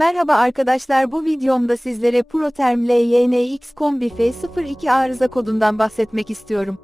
Merhaba arkadaşlar bu videomda sizlere ProTerm LYNX Kombi F02 arıza kodundan bahsetmek istiyorum.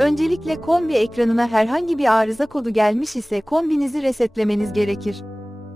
Öncelikle kombi ekranına herhangi bir arıza kodu gelmiş ise kombinizi resetlemeniz gerekir.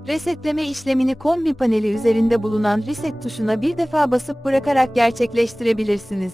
Resetleme işlemini kombi paneli üzerinde bulunan reset tuşuna bir defa basıp bırakarak gerçekleştirebilirsiniz.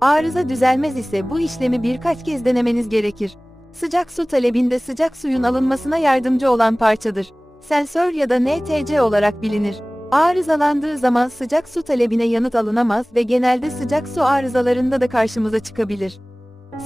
Arıza düzelmez ise bu işlemi birkaç kez denemeniz gerekir. Sıcak su talebinde sıcak suyun alınmasına yardımcı olan parçadır. Sensör ya da NTC olarak bilinir. Arızalandığı zaman sıcak su talebine yanıt alınamaz ve genelde sıcak su arızalarında da karşımıza çıkabilir.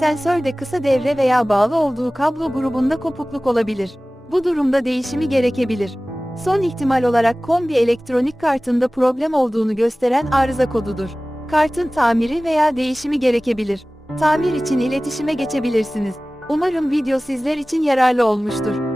Sensörde kısa devre veya bağlı olduğu kablo grubunda kopukluk olabilir. Bu durumda değişimi gerekebilir. Son ihtimal olarak kombi elektronik kartında problem olduğunu gösteren arıza kodudur. Kartın tamiri veya değişimi gerekebilir. Tamir için iletişime geçebilirsiniz. Umarım video sizler için yararlı olmuştur.